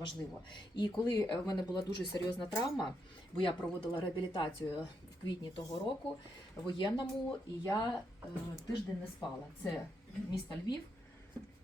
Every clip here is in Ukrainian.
важливо. І коли е, в мене була дуже серйозна травма, бо я проводила реабілітацію в квітні того року воєнному, і я е, тиждень не спала. Це місто Львів,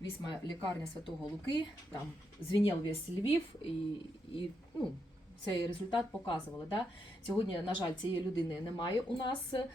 вісьма лікарня Святого Луки, там звінєл весь Львів, і, і ну, цей результат показували. Да? Сьогодні, на жаль, цієї людини немає у нас е,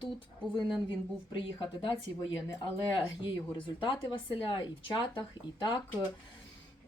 тут. Повинен він був приїхати, да, ці воєнний, але є його результати Василя і в чатах, і так.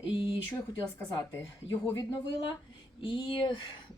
І що я хотіла сказати? Його відновила, і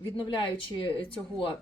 відновляючи цього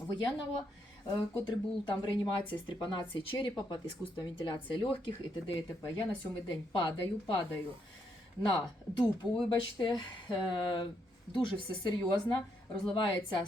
воєнного, е, котрий був там в реанімації з трепанації черепа, під іскусством вентиляції легких і т.д. і т.п. Я на сьомий день падаю, падаю на дупу, вибачте. Е, Дуже все серйозно. Розливається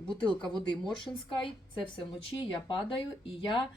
бутилка води Моршинської. Це все вночі. Я падаю і я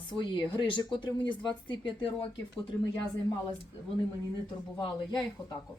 свої грижі, котрі мені з 25 років, котрими я займалась, вони мені не турбували. Я їх отак от.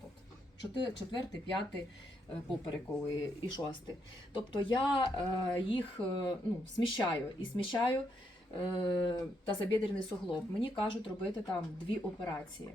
Четвертий, п'ятий е, поперековий і шостий. Тобто я е, їх е, ну, сміщаю і сміщаю е, тазобідрений суглоб. Мені кажуть робити там дві операції.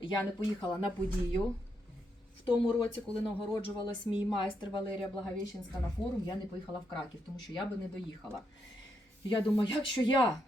Я не поїхала на подію в тому році, коли нагороджувалась мій майстер Валерія Благовіщенська на форум, я не поїхала в Краків, тому що я би не доїхала. Я думаю, якщо я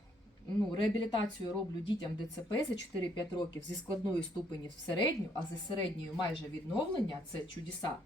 ну, реабілітацію роблю дітям ДЦП за 4-5 років зі складною ступені в середню, а за середньою майже відновлення це чудеса,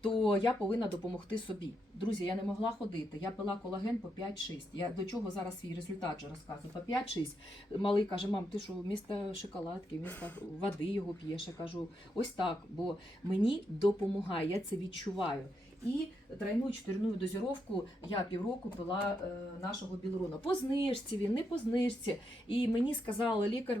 то я повинна допомогти собі. Друзі, я не могла ходити. Я пила колаген по 5-6. Я до чого зараз свій результат же розказую. По 5-6. Малий каже: мам, ти що, вмісто шоколадки, вмісто води його п'єш? Я кажу, ось так, бо мені допомагає, я це відчуваю. І тройну чотирну дозіровку я півроку пила е, нашого білоруна. По знижці він, не по знижці. І мені сказала лікар в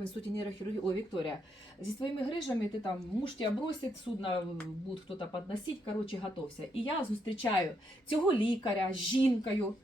інституті нейрохірургії, о, Вікторія, зі твоїми грижами ти там муж тебе бросить, судно буде хтось підносити, коротше, готовся. І я зустрічаю цього лікаря з жінкою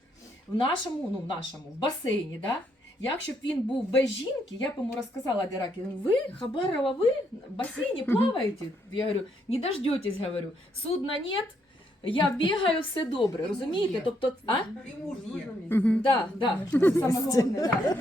в нашому, ну в нашому, в басейні, да? Якщо б він був без жінки, я б йому розказала Диракі, ви, Хабарова, ви в басейні плаваєте? Я говорю, не дождетесь, говорю, судна нет, я бігаю, все добре, розумієте? Тобто, а? І муж є. Да, да, це саме головне. Да.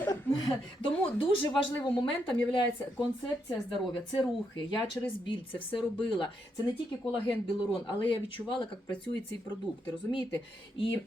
Тому дуже важливим моментом є концепція здоров'я. Це рухи. Я через біль це все робила. Це не тільки колаген, білорон, але я відчувала, як працює цей продукт. Розумієте? І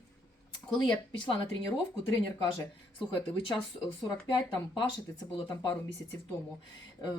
коли я пішла на тренування, тренер каже: слухайте, ви час 45 там пашете, це було там пару місяців тому. Е,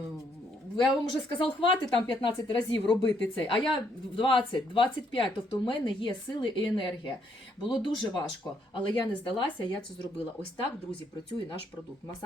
Я вам вже сказав, хватить там 15 разів робити цей, а я 20, 25. Тобто в мене є сили і енергія. Було дуже важко, але я не здалася, я це зробила. Ось так, друзі, працює наш продукт.